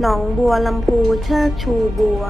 หนองบัวลำพูเชิดชูบัว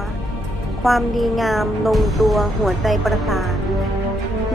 ความดีงามลงตัวหัวใจประสาน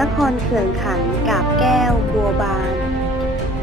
นครเขื่อนขันกาบแก้วบัวบาน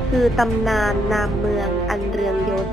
คือตำนานนามเมืองอันเรืองยศ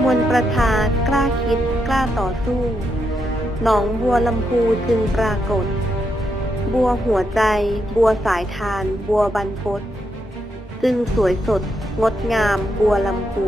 มวลประชากล้าคิดกล้าต่อสู้ หนองบัวลำพูจึงปรากฏ บัวหัวใจ บัวสายทาน บัวบรรพตจึงสวยสดงดงามบัวลำพู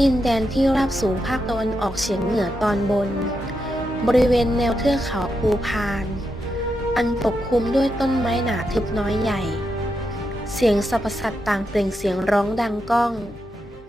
ดินแดนที่ราบสูงภาคตะวันออกเฉียงเหนือตอนบน บริเวณแนวเทือกเขาภูพาน อันปกคลุมด้วยต้นไม้หนาทึบน้อยใหญ่ เสียงสรรพสัตว์ต่างเปล่งเสียงร้องดังก้อง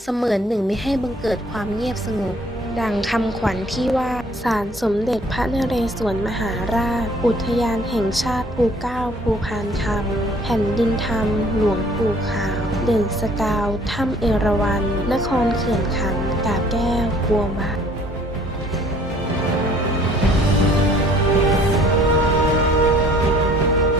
เสมือนหนึ่งไม่ให้บังเกิดความเงียบสงบ ดังคำขวัญที่ว่าศาลสมเด็จพระนเรศวรมหาราช อุทยานแห่งชาติภูเก้าภูพานคำแผ่นดินธรรม หลวงปู่ขาว เด่นสกาว ถ้ำเอราวัณนครเขื่อนขันกาบแก้วบัวบา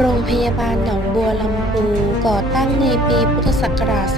โรงพยาบาลหนองบัวลำพูก่อตั้งในปีพุทธศักราช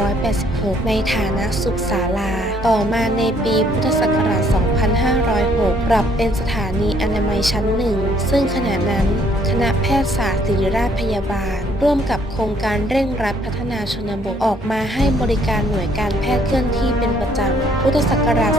2486 ในฐานะสุขศาลา ต่อมาในปีพุทธศักราช 2506 ปรับเป็นสถานีอนามัยชั้นหนึ่ง ซึ่งขณะนั้นคณะแพทยศาสตร์ศิริราชพยาบาล ร่วมกับโครงการเร่งรัดพัฒนาชนบทออกมาให้บริการหน่วยการแพทย์เคลื่อนที่เป็นประจำ พุทธศักราช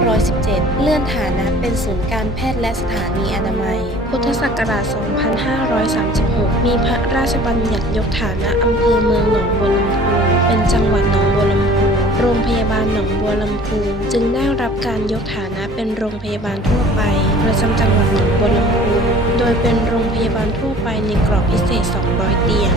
2517 เลื่อนฐานะเป็นศูนย์การแพทย์และสถานีอนามัย พุทธศักราช 25 2536 มีพระราชบัญญัติยกฐานะอำเภอเมืองหนองบัวลำพู เป็นจังหวัดหนองบัวลำพู โรงพยาบาลหนองบัวลำพู จึงได้รับการยกฐานะเป็นโรงพยาบาลทั่วไปประจำจังหวัดหนองบัวลำพู โดยเป็นโรงพยาบาลทั่วไปในกรอบพิเศษ 200 เตียง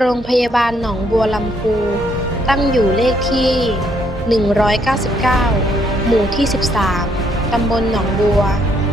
โรงพยาบาลหนองบัวลำพู ตั้งอยู่เลขที่ 199 หมู่ที่ 13 ตำบลหนองบัว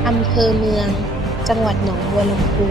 อำเภอเมือง จังหวัดหนองบัวลำพู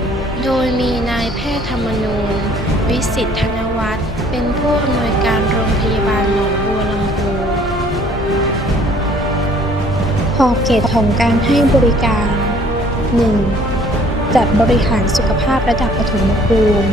โดยมีนายแพทย์ธรรมนูญ วิสิทธนวัฒน์เป็นผู้อำนวยการโรงพยาบาลหนองบัวลำพูขอบเขตของการให้บริการ 1. จัดบริหารสุขภาพระดับปฐมภูมิ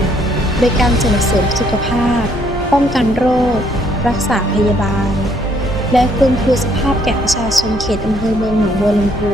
โดยการส่งเสริมสุขภาพ ป้องกันโรค รักษาพยาบาล และฟื้นฟูสภาพแก่ประชาชนเขตอำเภอเมืองหนองบัวลำพู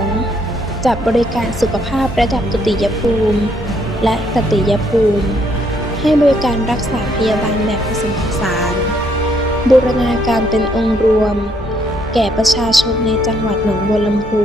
2. จัดบริการสุขภาพระดับตุติยภูมิ และตติยภูมิ ให้บริการรักษาพยาบาลแบบผสมผสานบูรณาการเป็นองค์รวม แก่ประชาชนในจังหวัดหนองบัวลำพู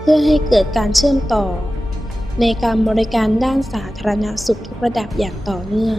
เพื่อให้เกิดการเชื่อมต่อ ในการบริการด้านสาธารณสุขทุกระดับอย่างต่อเนื่อง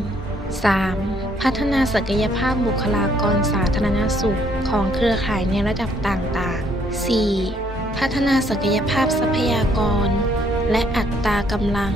3. พัฒนาศักยภาพบุคลากรสาธารณสุขของเครือข่ายในระดับต่างๆ 4. พัฒนาศักยภาพทรัพยากร และอัตรากำลัง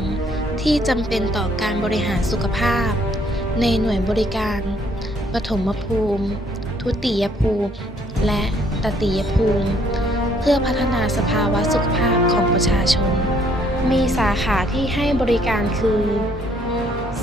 ที่จำเป็นต่อการบริหารสุขภาพ ในหน่วยบริการ ปฐมภูมิ ทุติยภูมิ และตติยภูมิ เพื่อพัฒนาสภาวะสุขภาพของประชาชน มีสาขาที่ให้บริการคือ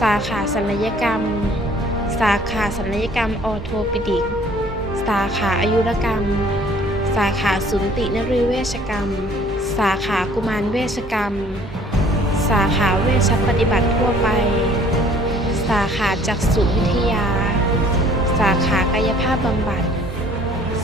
สาขาศัลยกรรม สาขาศัลยกรรมออโทปิดิก สาขาอายุรกรรม สาขาสุนตินรีเวชกรรม สาขากุมารเวชกรรม สาขาเวชปฏิบัติทั่วไป สาขาจักษุวิทยา สาขากายภาพบำบัด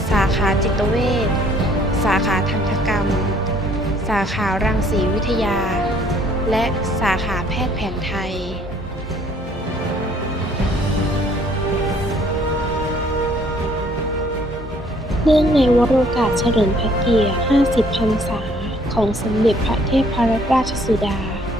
สาขาจิตเวช สาขาทันตกรรม สาขารังสีวิทยา และสาขาแพทย์แผนไทย เนื่องในวโรกาสเฉลิมพระเกียรติ 50 พรรษา ของสมเด็จพระเทพรัตนราชสุดา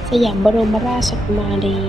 สยามบรมราชกุมารี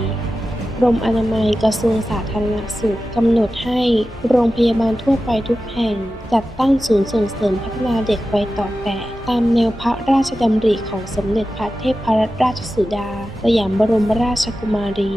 กรมอนามัยกระทรวงสาธารณสุขกำหนดให้โรงพยาบาลทั่วไปทุกแห่ง จัดตั้งศูนย์ส่งเสริมพัฒนาเด็กวัยต่อแปดตามแนวพระราชดำริของสมเด็จพระเทพรัตนราชสุดา สยามบรมราชกุมารี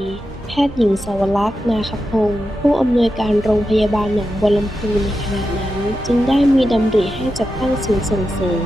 แพทย์หญิงสาวรักษ์นาคพงศ์ผู้อำนวยการโรงพยาบาลหนองบัวลำพูในขณะนั้น จึงได้มีดำริให้จัดตั้งศูนย์ส่งเสริม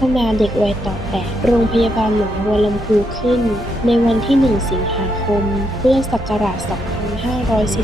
ฒนาเด็กวัยต่อแปดโรงพยาบาลหนองบัวลำพูขึ้น ในวันที่ 1 สิงหาคม พุทธศักราช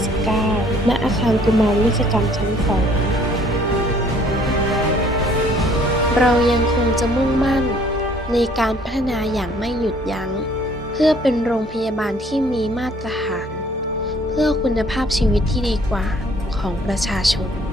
2549 ณ อาคารกุมารวิศกรรมชั้นสองเรายังคงจะมุ่งมั่นในการพัฒนาอย่างไม่หยุดยัง้ง เพื่อเป็นโรงพยาบาลที่มีมาตรฐาน เพื่อคุณภาพชีวิตที่ดีกว่าของประชาชน